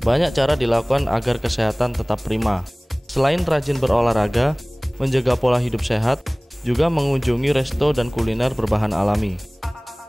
Banyak cara dilakukan agar kesehatan tetap prima. Selain rajin berolahraga, menjaga pola hidup sehat, juga mengunjungi resto dan kuliner berbahan alami.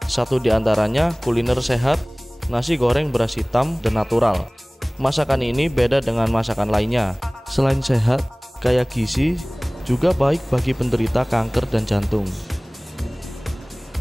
Satu di antaranya kuliner sehat, nasi goreng beras hitam dan natural. Masakan ini beda dengan masakan lainnya. Selain sehat, kaya gizi, juga baik bagi penderita kanker dan jantung.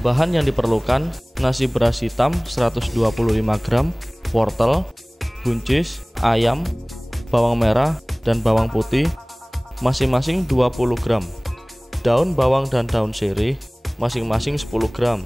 Bahan yang diperlukan nasi beras hitam 125 gram, wortel, buncis, ayam, bawang merah, dan bawang putih masing-masing 20 gram. Daun bawang dan daun sirih masing-masing 10 gram.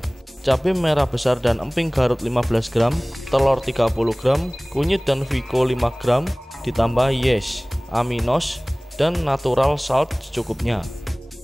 Cabai merah besar dan emping garut 15 gram, telur 30 gram, kunyit dan viko 5 gram, ditambah yes, aminos, dan natural salt secukupnya.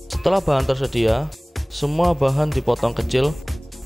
Setelah bahan tersedia, semua bahan dipotong kecil,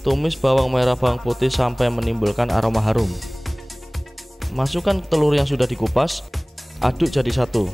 tumis bawang merah bawang putih sampai menimbulkan aroma harum. Masukkan telur yang sudah dikupas, aduk jadi satu.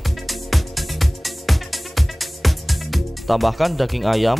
Tambahkan daging ayam,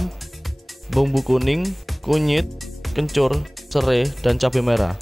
bumbu kuning, kunyit, kencur, serai, dan cabai merah.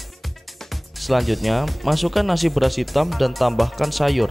Selanjutnya, masukkan nasi beras hitam dan tambahkan sayur.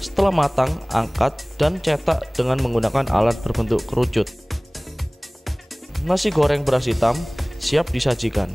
Setelah matang, angkat dan cetak dengan menggunakan alat berbentuk kerucut. Nasi goreng beras hitam siap disajikan.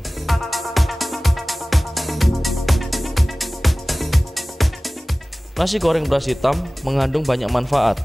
Nasi goreng beras hitam mengandung banyak manfaat.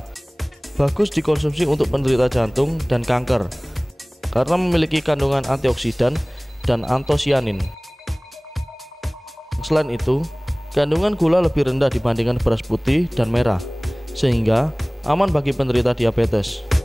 Bagus dikonsumsi untuk penderita jantung dan kanker karena memiliki kandungan antioksidan dan antosianin. Selain itu, Kandungan gula lebih rendah dibandingkan beras putih dan merah, sehingga aman bagi penderita diabetes.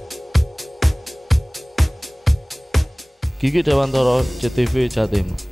Gigi Dewantoro, JTV Jatim.